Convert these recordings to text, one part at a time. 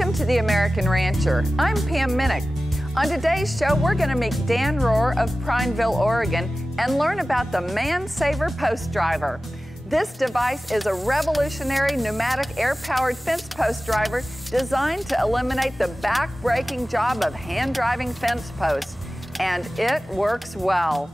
to The American Rancher. I'm Pam Minick. On today's show, we're going to meet Dan Rohr of Prineville, Oregon, and learn about the Man Saver Post Driver. This device is a revolutionary pneumatic air powered fence post driver designed to eliminate the back breaking job of hand driving fence posts. And it works well.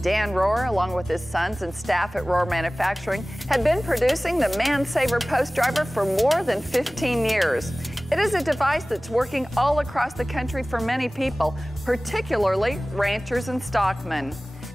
Dan Rohr, along with his sons and staff at Rohr Manufacturing, had been producing the Man Saver Post Driver for more than 15 years. It is a device that's working all across the country for many people, particularly ranchers and stockmen.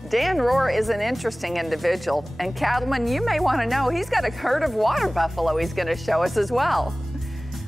Dan Rohr is an interesting individual, and cattlemen, you may want to know he's got a herd of water buffalo he's going to show us as well.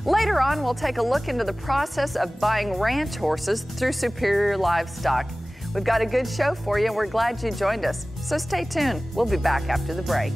Later on, we'll take a look into the process of buying ranch horses through Superior Livestock. We've got a good show for you, and we're glad you joined us. So stay tuned. We'll be back after the break.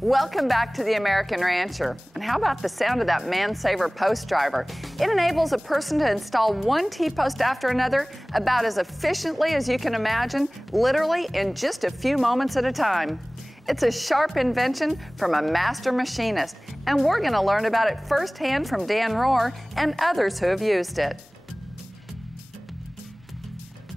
Welcome back to the American Rancher. And how about the sound of that Man Saver post driver? It enables a person to install one T-post after another about as efficiently as you can imagine, literally in just a few moments at a time. It's a sharp invention from a master machinist, and we're going to learn about it firsthand from Dan Rohr and others who have used it.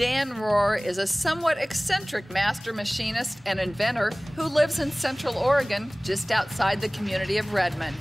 Dan Rohr is a somewhat eccentric master machinist and inventor who lives in Central Oregon, just outside the community of Redmond.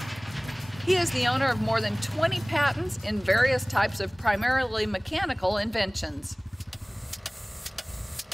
He is the owner of more than 20 patents in various types of primarily mechanical inventions.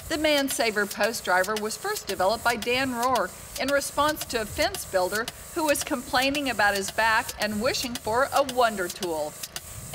The ManSaver post driver was first developed by Dan Rohr in response to a fence builder who was complaining about his back and wishing for a wonder tool.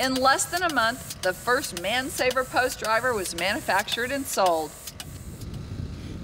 In less than a month, the first ManSaver post driver was manufactured and sold.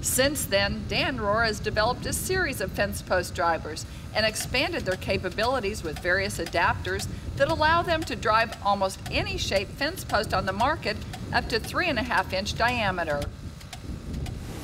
Since then, Dan Rohr has developed a series of fence post drivers and expanded their capabilities with various adapters that allow them to drive almost any shaped fence post on the market up to three and a half inch diameter.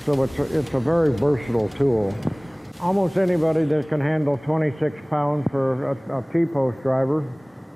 So it's a, it's a very versatile tool. Almost anybody that can handle 26 pounds for a, a T-post driver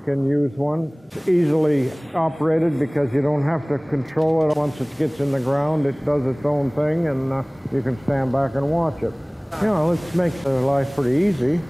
can use one. It's easily operated because you don't have to control it. Once it gets in the ground, it does its own thing and uh, you can stand back and watch it. You know, it makes their life pretty easy.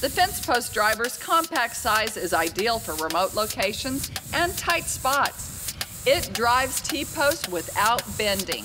The fence post driver's compact size is ideal for remote locations and tight spots. It drives T-posts without bending.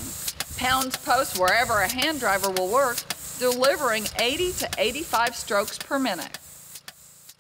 Pounds posts wherever a hand driver will work, delivering 80 to 85 strokes per minute.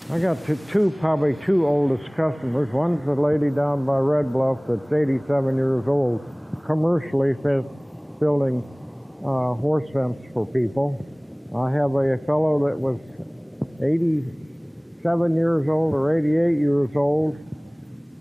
I got two, two, probably two oldest customers. One's a lady down by Red Bluff that's 87 years old, commercially building uh, horse fence for people. I have a fellow that was 87 years old or 88 years old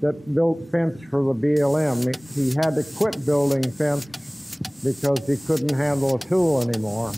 that built fence for the BLM. He, he had to quit building fence because he couldn't handle a tool anymore.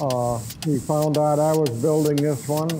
Uh, he found out I was building this one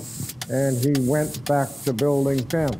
and he went back to building fence.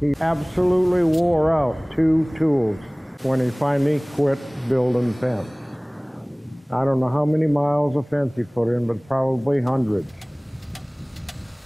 He absolutely wore out two tools when he finally quit building fence. I don't know how many miles of fence he put in, but probably hundreds.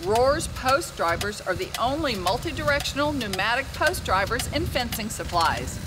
Rohr's post drivers are the only multi-directional pneumatic post drivers in fencing supplies.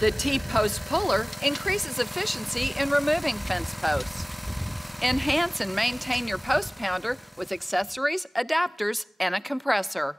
The T-post puller increases efficiency in removing fence posts. Enhance and maintain your post pounder with accessories, adapters, and a compressor.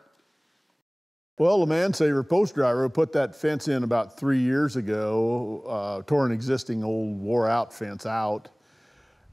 Well, the Mansaver post driver put that fence in about three years ago, uh, tore an existing old wore out fence out.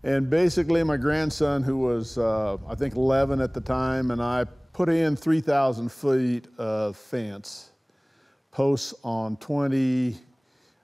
And basically my grandson, who was, uh, I think 11 at the time, and I put in 3,000 feet of fence, posts on 20,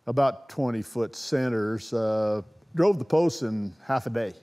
about 20 foot centers, uh, drove the posts in half a day.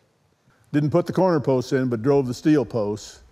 Didn't put the corner posts in, but drove the steel posts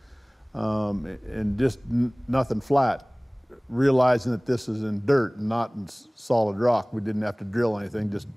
um, and just nothing flat. Realizing that this is in dirt and not in solid rock. We didn't have to drill anything, just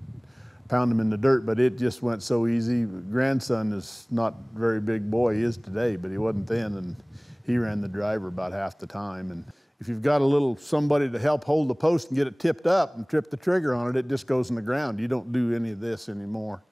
pound them in the dirt, but it just went so easy. Grandson is not very big boy. He is today, but he wasn't then, and he ran the driver about half the time. And if you've got a little somebody to help hold the post and get it tipped up and trip the trigger on it, it just goes in the ground. You don't do any of this anymore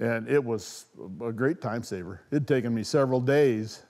And it was a great time saver. It'd taken me several days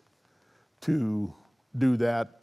to do that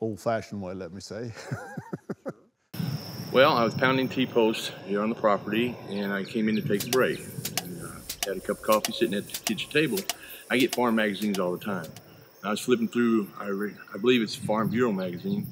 old fashioned way, let me say. well, I was pounding T-posts here on the property and I came in to take a break. And, uh, had a cup of coffee sitting at the kitchen table. I get farm magazines all the time. I was flipping through, I, I believe it's Farm Bureau magazine,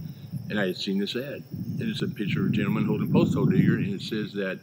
and I had seen this ad. And it's a picture of a gentleman holding a post hole digger, and it says that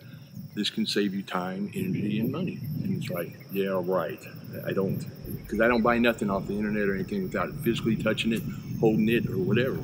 this can save you time, energy, and money. And it's like, yeah, right. I don't, because I don't buy nothing off the internet or anything without physically touching it, holding it, or whatever.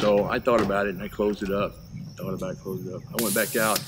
So I thought about it and I closed it up. Thought about it, closed it up. I went back out,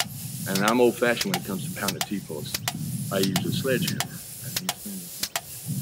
and I'm old-fashioned when it comes to pounded T-posts. I use a sledgehammer.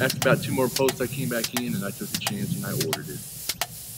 After about two more posts, I came back in and I took a chance and I ordered it.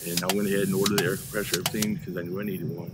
And I went ahead and ordered the air compressor, everything, because I knew I needed one.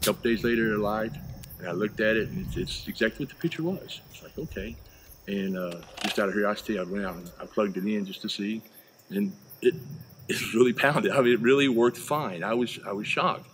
A couple days later, it arrived, and I looked at it, and it's, it's exactly what the picture was. It's like, okay. And uh, just out of curiosity, I went out and I plugged it in just to see, and it it really pounded. I mean, it really worked fine. I was I was shocked.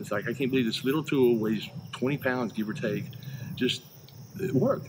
It's like I can't believe this little tool weighs 20 pounds, give or take. Just it worked.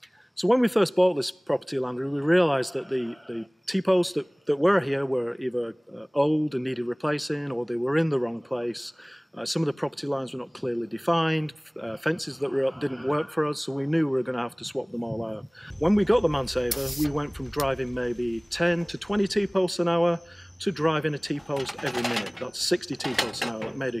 So when we first bought this property, Landry, we realized that the, the T-posts that, that were here were either uh, old and needed replacing or they were in the wrong place. Uh, some of the property lines were not clearly defined, uh, fences that were up didn't work for us, so we knew we were going to have to swap them all out. When we got the Mansaver, we went from driving maybe 10 to 20 T-posts an hour to driving a T-post every minute. That's 60 T-posts an hour. That made a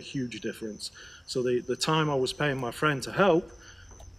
huge difference. So the, the time I was paying my friend to help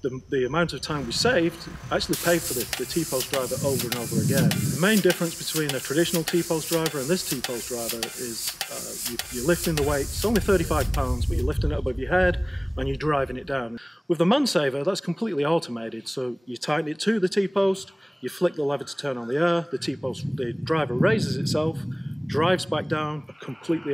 the, the amount of time we saved actually paid for the, the T-post driver over and over again. The main difference between a traditional T-post driver and this T-post driver is uh, you, you're lifting the weight, it's only 35 pounds, but you're lifting it above your head and you're driving it down. With the Mansaver, that's completely automated, so you tighten it to the T-post, you flick the lever to turn on the air, the T-post, the driver raises itself, drives back down, completely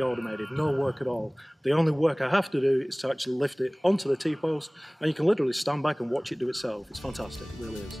automated, no work at all. The only work I have to do is to actually lift it onto the T-post, and you can literally stand back and watch it do itself. It's fantastic, it really is.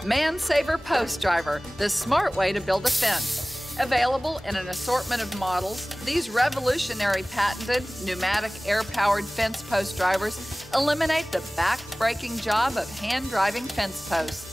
Mansaver Post Driver, the smart way to build a fence. Available in an assortment of models, these revolutionary patented pneumatic air-powered fence post drivers eliminate the back-breaking job of hand-driving fence posts.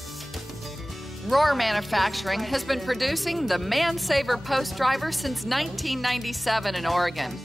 Rohr Manufacturing has been producing the Mansaver Post Driver since 1997 in Oregon.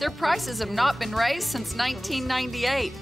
Their prices have not been raised since 1998.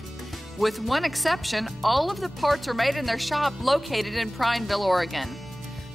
With one exception, all of the parts are made in their shop located in Prineville, Oregon.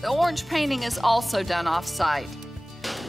The orange painting is also done off-site.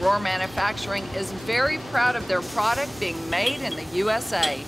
Rohr Manufacturing is very proud of their product being made in the USA.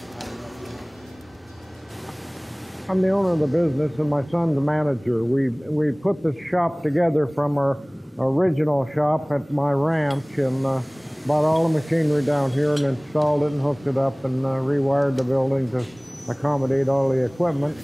I'm the owner of the business and my son's the manager. We, we put this shop together from our original shop at my ranch and uh, bought all the machinery down here and installed it and hooked it up and uh, rewired the building to accommodate all the equipment.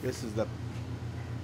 This is the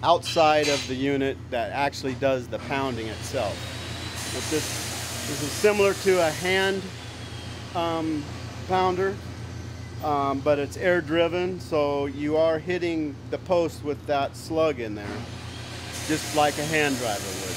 outside of the unit that actually does the pounding itself. This, this is similar to a hand um, pounder um, but it's air driven, so you are hitting the post with that slug in there, just like a hand driver would.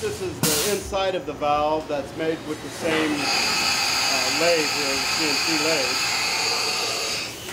This is the inside of the valve that's made with the same uh, lathe here, CNC lathe.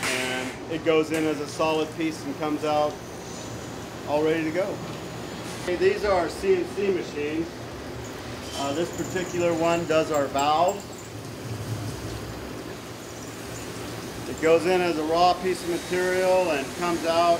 And it goes in as a solid piece and comes out all ready to go. Okay, these are CNC machines. Uh, this particular one does our valves. It goes in as a raw piece of material and comes out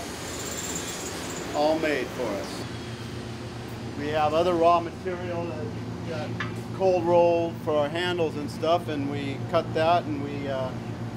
all made for us. We have other raw material that got cold rolled for our handles and stuff and we cut that and we uh,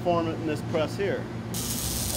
form it in this press here.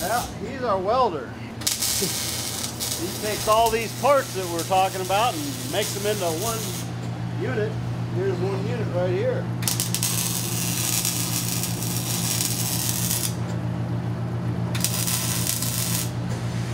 Yeah, he's our welder. he takes all these parts that we're talking about and makes them into one unit. Here's one unit right here.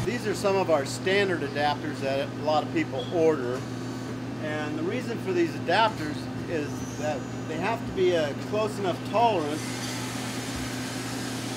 These are some of our standard adapters that a lot of people order. And the reason for these adapters is that they have to be a close enough tolerance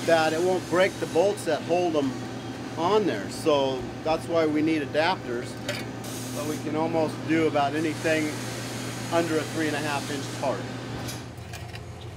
that it won't break the bolts that hold them on there. So that's why we need adapters. But we can almost do about anything under a three and a half inch part.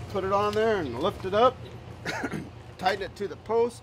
Put it on there and lift it up, tighten it to the post.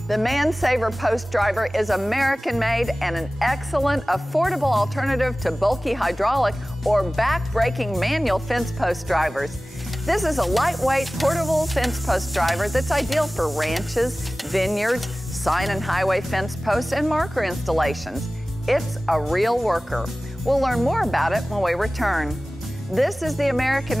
The ManSaver Post Driver is American made and an excellent, affordable alternative to bulky hydraulic or back-breaking manual fence post drivers. This is a lightweight, portable fence post driver that's ideal for ranches, vineyards, sign and highway fence posts, and marker installations. It's a real worker. We'll learn more about it when we return. This is the American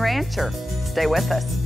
Rancher. Stay with us.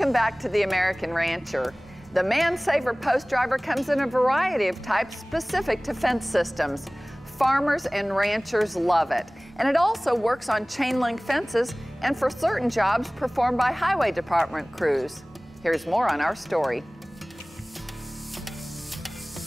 Welcome back to the American Rancher. The ManSaver Post Driver comes in a variety of types specific to fence systems. Farmers and ranchers love it, and it also works on chain link fences and for certain jobs performed by highway department crews. Here's more on our story.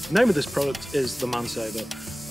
The name of this product is the ManSaver.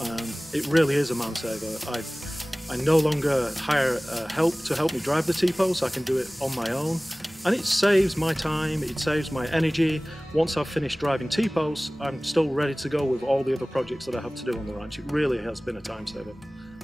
Um, it really is a ManSaver. I, I no longer hire uh, help to help me drive the T-post. I can do it on my own and it saves my time, it saves my energy. Once I've finished driving T-posts, I'm still ready to go with all the other projects that I have to do on the ranch. It really has been a time saver.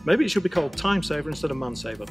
Maybe it should be called Time Saver instead of Man Saver.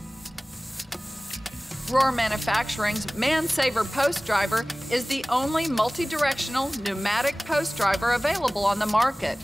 Rohr Manufacturing's Man Saver Post Driver is the only multi-directional pneumatic post driver available on the market.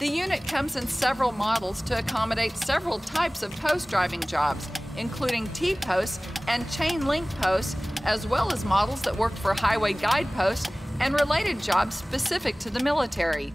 The unit comes in several models to accommodate several types of post driving jobs, including T-posts and chain link posts, as well as models that work for highway guideposts and related jobs specific to the military.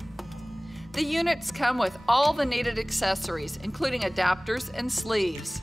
The units come with all the needed accessories, including adapters and sleeves.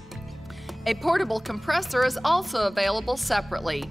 A portable compressor is also available separately.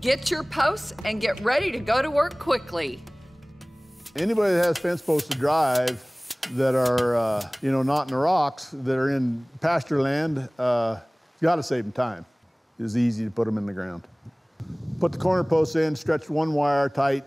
Get your posts and get ready to go to work quickly. Anybody that has fence posts to drive that are, uh, you know, not in the rocks, that are in pasture land, uh, you got to save them time. It's easy to put them in the ground. Put the corner posts in, stretched one wire tight,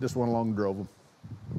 just went along and drove them.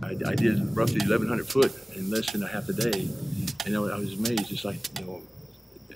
I, I did roughly 1,100 foot in less than a half a day. And I was amazed. It's like, you know,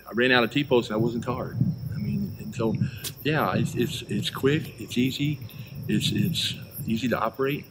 I ran out of T-posts and I wasn't tired. I mean, and so, yeah, it's, it's, it's quick, it's easy, it's, it's easy to operate.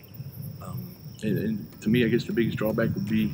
Um, and, and to me, I guess the biggest drawback would be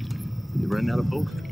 running out of posts.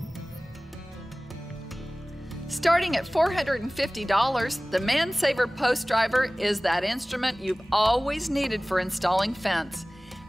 Starting at $450, the ManSaver Post Driver is that instrument you've always needed for installing fence.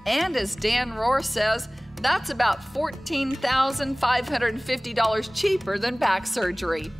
And as Dan Rohr says, that's about $14,550 cheaper than back surgery.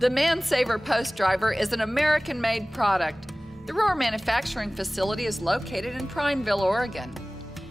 The ManSaver Post Driver is an American made product. The Rohr manufacturing facility is located in Prineville, Oregon.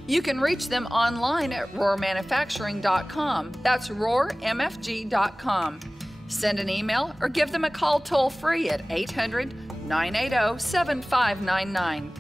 You can reach them online at rohrmanufacturing.com. That's rohrmfg.com. Send an email or give them a call toll free at 800 980 7599.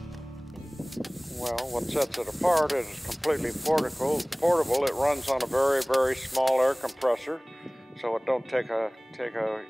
Well, what sets it apart is it's completely portable. Portable. It runs on a very, very small air compressor, so it don't take a take a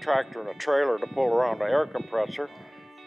tractor and a trailer to pull around the air compressor.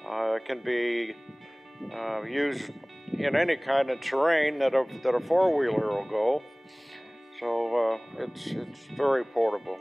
Uh, it can be uh, used in any kind of terrain that a that a four wheeler will go. So uh, it's it's very portable.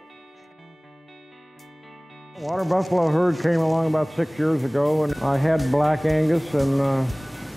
Water buffalo herd came along about six years ago, and I had black Angus, and uh,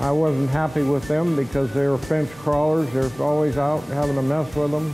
I wasn't happy with them because they were fence crawlers. They're always out having a mess with them.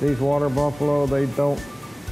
These water buffalo, they don't,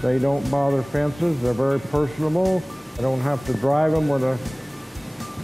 they don't bother fences. They're very personable. I don't have to drive them with a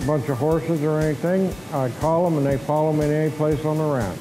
bunch of horses or anything. I call them, and they follow me any place on the ranch.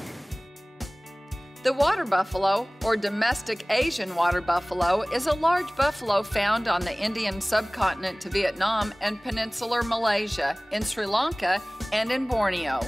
The water buffalo, or domestic Asian water buffalo, is a large buffalo found on the Indian subcontinent to Vietnam and peninsular Malaysia, in Sri Lanka, and in Borneo.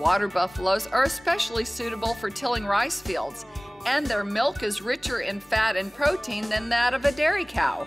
Water buffaloes are especially suitable for tilling rice fields, and their milk is richer in fat and protein than that of a dairy cow.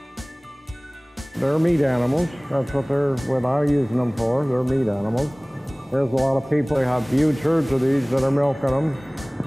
They're meat animals. That's what they're what I'm using them for. They're meat animals. There's a lot of people that have huge herds of these that are milking them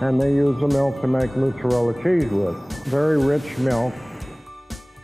and they use the milk to make mozzarella cheese with. Very rich milk.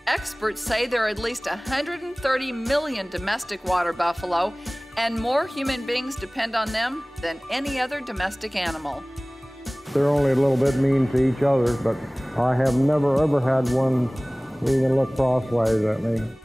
Experts say there are at least 130 million domestic water buffalo, and more human beings depend on them than any other domestic animal. They're only a little bit mean to each other, but I have never ever had one even look crossways at me.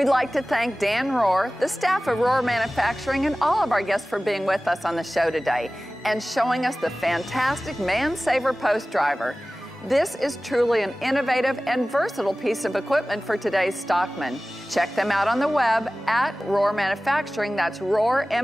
We'd like to thank Dan Rohr, the staff of Rohr Manufacturing, and all of our guests for being with us on the show today and showing us the fantastic Man Saver Post Driver. This is truly an innovative and versatile piece of equipment for today's stockman. Check them out on the web at Rohr Manufacturing, that's rohrmfg.com.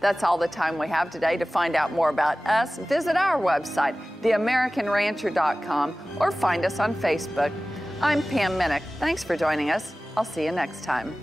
That's all the time we have today. To find out more about us, visit our website, theamericanrancher.com, or find us on Facebook. I'm Pam Minick. Thanks for joining us. I'll see you next time.